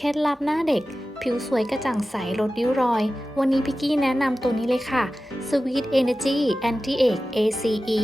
เคล็ดลับหน้าเด็ก ผิวสวยกระจ่างใสลดริ้วรอย วันนี้พี่กี้แนะนำตัวนี้เลยค่ะ Sweet Energy Anti-Age ACE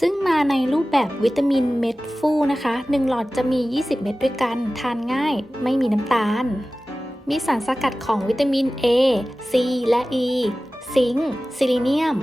ซึ่งมาในรูปแบบวิตามินเม็ดฟูนะคะ 1 หลอดจะมี 20 เม็ดด้วยกัน ทานง่าย ไม่มีน้ำตาล มีสารสกัดของวิตามิน A C และ E ซิงค์ซิลิเนียม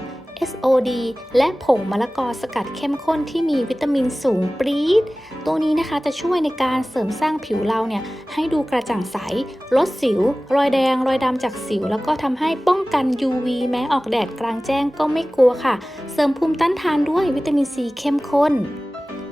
SOD และผงมะละกอสกัดเข้มข้นที่มีวิตามินสูงปรี๊ด ตัวนี้นะคะจะช่วยในการเสริมสร้างผิวเราเนี่ยให้ดูกระจ่างใส ลดสิว รอยแดง รอยดำจากสิว แล้วก็ทำให้ป้องกัน UV แม้ออกแดดกลางแจ้งก็ไม่กลัวค่ะ เสริมภูมิต้านทานด้วยวิตามินซีเข้มข้น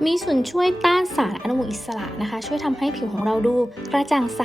มีส่วนช่วยต้านสารอนุมูลอิสระนะคะ ช่วยทำให้ผิวของเราดูกระจ่างใส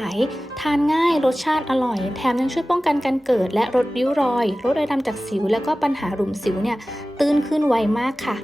ทานง่ายรสชาติอร่อย แถมยังช่วยป้องกันการเกิด และลดริ้วรอยลดรอยดำจากสิว แล้วก็ปัญหาหลุมสิวเนี่ยตื้นขึ้นไวมากค่ะ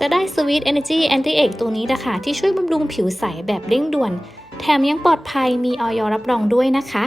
ก็ได้ Sweet Energy Anti-Age ตัวนี้นะคะที่ช่วยบำรุงผิวใสแบบเร่งด่วน แถมยังปลอดภัยมีออยรับรองด้วยนะคะ